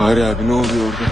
Bahri abi ne oluyor orada?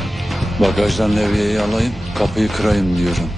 Bagajdan levyeyi alayım, kapıyı kırayım diyorum.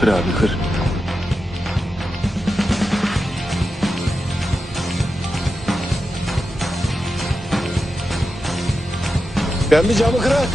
Kır abi kır. Ben bir camı kırar.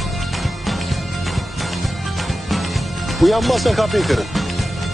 Uyanmazsa kapıyı kırın.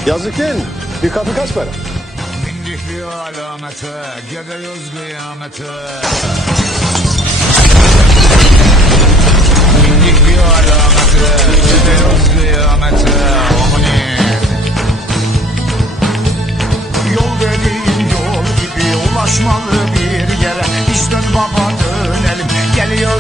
Yazık değil mi? Bir kapı kaç para? Bindik bir alamete, gidiyoruz kıyamete.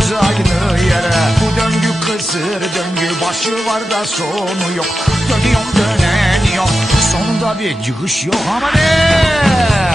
Geliyoruz aynı yere. Bu döngü kısır döngü başı var da sonu yok. Dönüyorum döneniyorum sonunda bir çıkış yok ama ne